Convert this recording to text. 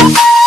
Bye.